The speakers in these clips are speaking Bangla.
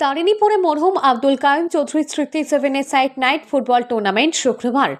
তারিণীপুরে মরহুম আব্দুল কায়েম চৌধুরী স্মৃতি সেভেনের সাইট নাইট ফুটবল টুর্নামেন্ট শুক্রবার।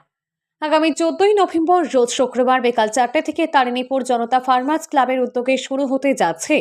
আগামী চোদ্দই নভেম্বর রোজ শুক্রবার বিকাল চারটে থেকে তারিণীপুর জনতা ফার্মার্স ক্লাবের উদ্যোগে শুরু হতে যাচ্ছে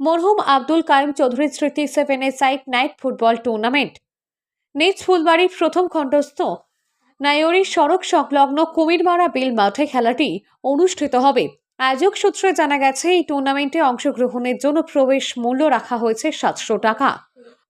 মরহুম আব্দুল কায়েম চৌধুরী স্মৃতি সেভেনের সাইট নাইট ফুটবল টুর্নামেন্ট নিজ ফুলবাড়ির প্রথম খণ্ডস্থ নায়রি সড়ক সংলগ্ন কুমিরমারা বিল মাঠে খেলাটি অনুষ্ঠিত হবে। আয়োজক সূত্রে জানা গেছে, এই টুর্নামেন্টে অংশগ্রহণের জন্য প্রবেশ মূল্য রাখা হয়েছে সাতশো টাকা।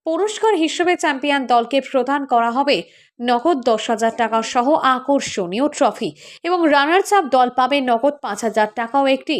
পুরস্কার হিসেবে চ্যাম্পিয়ন দলকে প্রদান করা হবে। নগদ দশ হাজার টাকা সহ আকর্ষণীয় ট্রফি এবং রানার্স আপ দল পাবে নগদ পাঁচ হাজার টাকাও একটি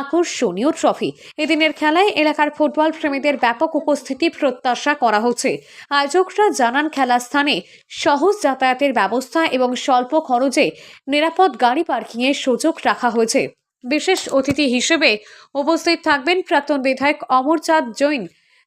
আকর্ষণীয় ট্রফি। এদিনের খেলায় এলাকার ফুটবল প্রেমীদের ব্যাপক উপস্থিতি প্রত্যাশা করা হচ্ছে। আয়োজকরা জানান, খেলা স্থানে সহজ যাতায়াতের ব্যবস্থা এবং স্বল্প খরচে নিরাপদ গাড়ি পার্কিংয়ের সুযোগ রাখা হয়েছে। বিশেষ অতিথি হিসেবে উপস্থিত থাকবেন প্রাক্তন বিধায়ক অমরচাঁদ জৈন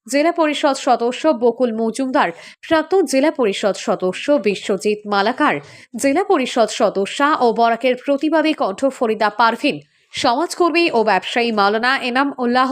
জেলা পরিষদ সদস্য বকুল মজুমদার, প্রাক্তন জেলা পরিষদ সদস্য বিশ্বজিৎ মালাকার, জেলা পরিষদ সদস্যা ও বরাকের প্রতিবাদী কণ্ঠ ফরিদা পারভিন, সমাজকর্মী ও ব্যবসায়ী মাওলানা এনাম উল্লাহ,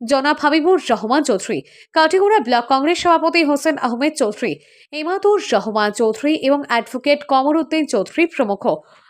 জনাব হাবিবুর রহমান চৌধুরী, কাটিগড়া ব্লক কংগ্রেস সভাপতি হোসেন আহমেদ চৌধুরী ইমাদুর রহমান চৌধুরী এবং অ্যাডভোকেট কমর উদ্দিন চৌধুরী প্রমুখ।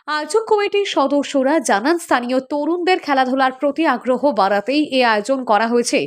আয়োজক কমিটির সদস্যরা জানান, স্থানীয় তরুণদের খেলাধুলার প্রতি আগ্রহ বাড়াতেই এ আয়োজন করা হয়েছে।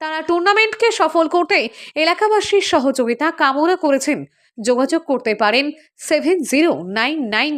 তারা টুর্নামেন্টকে সফল করতে এলাকাবাসীর সহযোগিতা কামনা করেছেন। যোগাযোগ করতে পারেন seven zero nine nine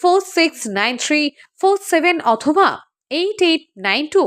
four six nine three four seven অথবা eight eight nine two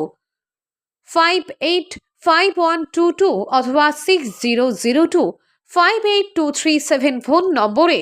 five eight five one two two অথবা six zero zero two five eight two three seven phone নম্বরে।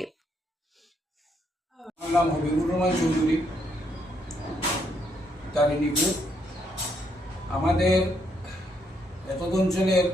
আমাদের এতদ অঞ্চলের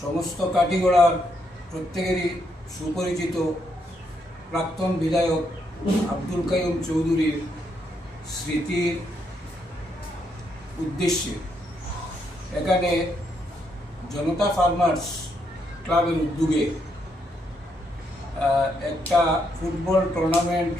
সমস্ত কাটিগড়ার প্রত্যেকেরই সুপরিচিত প্রাক্তন বিধায়ক আব্দুল কাইম চৌধুরীর স্মৃতির উদ্দেশ্যে এখানে জনতা ফার্মার্স ক্লাবের উদ্যোগে একটা football tournament,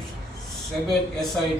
seven aside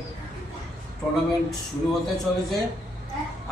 tournament শুরু হতে চলেছে।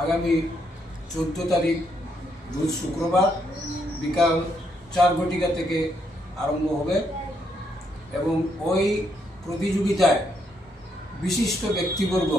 আগামী চোদ্দ তারিখ, রোজ শুক্রবার বিকাল চার ঘটিকা থেকে আরম্ভ হবে এবং ওই প্রতিযোগিতায় বিশিষ্ট ব্যক্তিবর্গ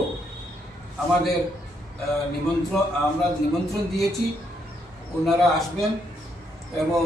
আমাদের নিমন্ত্রণ আমরা নিমন্ত্রণ দিয়েছি। ওনারা আসবেন এবং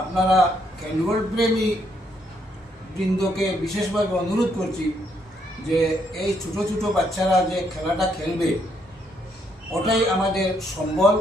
আপনারা খেলোয়াড় প্রেমী বৃন্দকে বিশেষভাবে অনুরোধ করছি যে এই ছোট ছোট বাচ্চারা যে খেলাটা খেলবে ওটাই আমাদের সম্বল,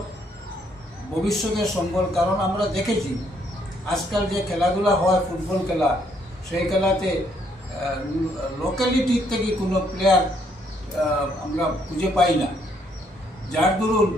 ভবিষ্যতের সম্বল, কারণ আমরা দেখেছি, আজকাল যে খেলাধুলা হয়, ফুটবল খেলা, সেই খেলাতে লোকালিটির থেকে কোনো প্লেয়ার আমরা খুঁজে পাই না। যার দরুন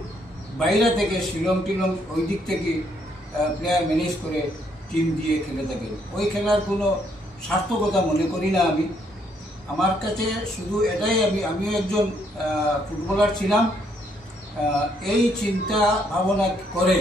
বাইরে থেকে শিলং টিলং ওই দিক থেকে প্লেয়ার ম্যানেজ করে টিম দিয়ে খেলে থাকে। ওই খেলার কোনো সার্থকতা মনে করি না আমি। আমার কাছে শুধু এটাই আমি, আমিও একজন ফুটবলার ছিলাম। এই চিন্তা ভাবনা করে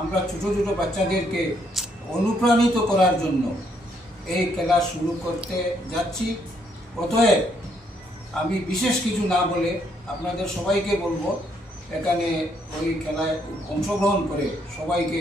আমরা ছোট ছোট বাচ্চাদেরকে অনুপ্রাণিত করার জন্য এই খেলা শুরু করতে যাচ্ছি। অতএব আমি বিশেষ কিছু না বলে আপনাদের সবাইকে বলব, এখানে ওই খেলায় অংশগ্রহণ করে সবাইকে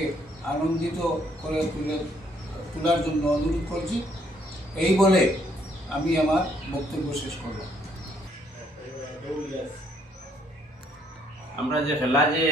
আনন্দিত করে তুলে, তোলার জন্য অনুরোধ করছি। এই বলে আমি আমার বক্তব্য শেষ করলাম। আমরা যে খেলা যে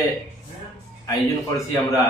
আয়োজন করছি আমরা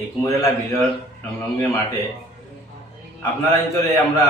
এই কুমোরেলা বিলর সংলগ্ন মাঠে, আপনারা ভিতরে আমরা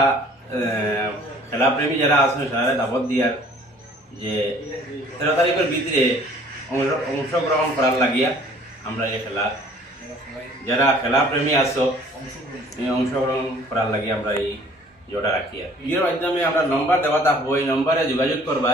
খেলাপ্রেমী যারা আছেন তারা দাবত দিয়ার যে তেরো তারিখের ভিতরে অংশগ্রহণ করার লাগিয়া আমরা এই খেলা, যারা খেলাপ্রেমী এই অংশগ্রহণ করার লাগে আমরা এই জোটা রাখি। আর মাধ্যমে আমরা নম্বর দেওয়া থাকব, এই নম্বরে যোগাযোগ করবা,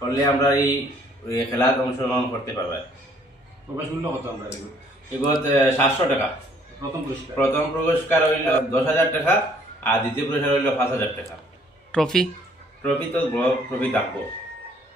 করলে আমরা এই খেলার অংশগ্রহণ করতে পারবে। প্রবেশ মূল্য কত আমরা এগুলো? সাতশো টাকা। প্রথম পুরস্কার। প্রথম পুরস্কার হইল দশ হাজার টাকা আর দ্বিতীয় পুরস্কার হইল পাঁচ হাজার টাকা। ট্রফি? ট্রফি তো বড় ট্রফি থাকব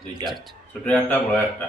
দুইটা। ছোট একটা বড় একটা।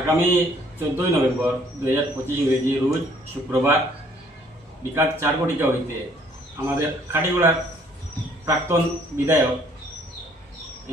আগামী চোদ্দই নভেম্বর দুই হাজার পঁচিশ ইংরেজি রোজ শুক্রবার বিকাল চার কোটিকা হইতে আমাদের খাটিগোড়ার প্রাক্তন বিধায়ক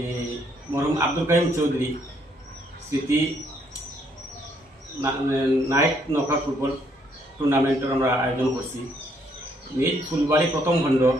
এই মরহুম আব্দুল কাইম চৌধুরী স্মৃতি না- নায়ক নৌকা ফুটবল টুর্নামেন্টের আমরা আয়োজন করছি। নিজ ফুলবাড়ি প্রথম খণ্ড,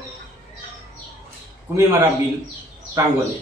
কুমিরমারা বিল, প্রাঙ্গণে।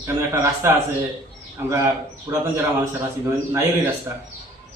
এখানে একটা রাস্তা আছে, আমরা পুরাতন যারা মানুষেরা ছিল নাইরি রাস্তা,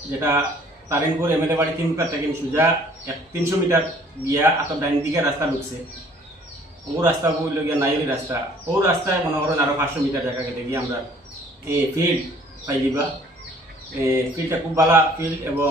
যেটা তারিনপুর এম এল এ বাড়ি তিনকার থেকে সোজা এক তিনশো মিটার গিয়া আপনার ডাইন দিকে রাস্তা ঢুকছে। ও রাস্তা বলল গিয়া নাইরি রাস্তা। ও রাস্তায় মনে করেন আরও পাঁচশো মিটার জায়গা কেটে গিয়ে আমরা এই ফিল্ড পাই দিবা। ফিল্ডটা খুব ভালো ফিল্ড এবং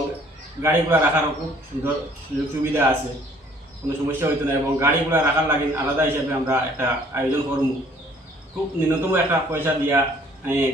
গাড়িগুলো রাখারও খুব সুন্দর সুযোগ সুবিধা আছে। কোনো সমস্যা হইতো না এবং গাড়িগুলো রাখার লাগে আলাদা হিসাবে আমরা একটা আয়োজন করব খুব ন্যূনতম একটা পয়সা দিয়া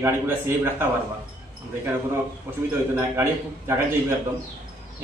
গাড়িগুলো সেভ রাখতে পারবা। আমরা এখানে কোনো অসুবিধা হইতো না। গাড়ি খুব জায়গা যাইব একদম।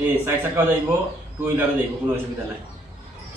এই সাইড চাকাও যাইব টু হুইলারও যাইব, কোনো অসুবিধা নাই।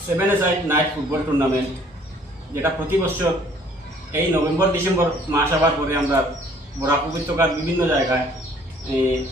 Seven a side night football tournament যেটা প্রতি বছর এই নভেম্বর ডিসেম্বর মাস আবার পরে আমরা বরাক উপত্যকার বিভিন্ন জায়গায়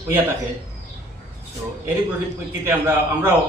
হইয়া থাকে। তো এরই পরিপ্রেক্ষিতে আমরা, আমরাও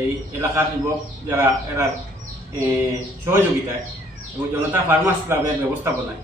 এই এলাকার যুবক যারা, এরা সহযোগিতায় এবং জনতা ফার্মার্স ক্লাবের ব্যবস্থাপনায়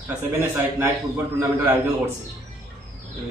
একটা seven a side night football টুর্নামেন্টের আয়োজন করছি।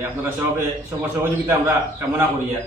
আপনারা সবে সবার সহযোগিতা আমরা কামনা করি আর।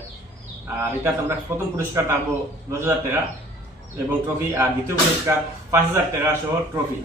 আর এটা আমরা প্রথম পুরস্কার থাকব দশ হাজার টাকা এবং ট্রফি আর দ্বিতীয় পুরস্কার পাঁচ হাজার টাকা সহ ট্রফি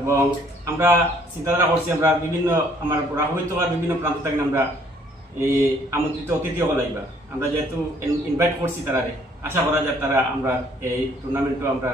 এবং আমরা চিন্তাধারা করছি আমরা বিভিন্ন আমার রাহুবিত্তকার বিভিন্ন প্রান্ত থেকে আমরা এই আমন্ত্রিত অতিথি হল আইবা আমরা যেহেতু ইনভাইট করছি তারারে, আশা করা যায় তারা আমরা এই টুর্নামেন্টও আমরা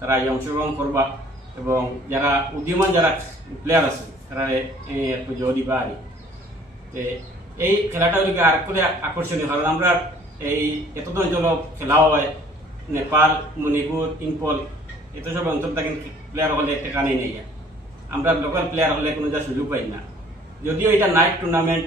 তারা এই অংশগ্রহণ করবা এবং যারা উদীয়মান যারা প্লেয়ার আছে তারা একটু জয় দিবা আর। এই খেলাটা আর করে আকর্ষণীয়, কারণ আমরা এই এতদ অঞ্চল খেলা হয়, নেপাল, মণিপুর ইম্পল এত সব অঞ্চল থেকে প্লেয়ার হলে একটা কানে নেই। আমরা লোকাল প্লেয়ার হলে কোনো যা সুযোগ পাই না। যদিও এটা নাইট টুর্নামেন্ট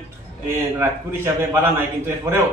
রাজপুর হিসাবে বালা নাই, কিন্তু এরপরেও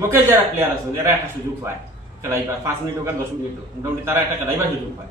লোকের যারা প্লেয়ার আছে এরা একটা সুযোগ পায় খেলাইবার। পাঁচ মিনিট হোক আর দশ মিনিট হোক, মোটামুটি তারা একটা খেলাইবার সুযোগ পায়।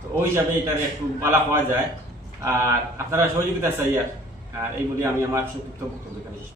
তো ওই হিসাবে এটার একটু বালা পাওয়া যায়। আর আপনারা সহযোগিতা চাই আর। এই বলে আমি আমার সংক্ষিপ্ত বক্তব্য।